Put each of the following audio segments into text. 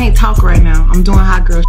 can't talk right now. I'm doing hot girl.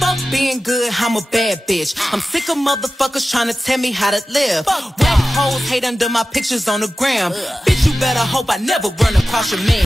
Fuck being good, I'm a bad bitch. I'm sick of motherfuckers trying to tell me how to live. rap hoes hate under my pictures on the gram. Bitch, you better hope I never run across your man.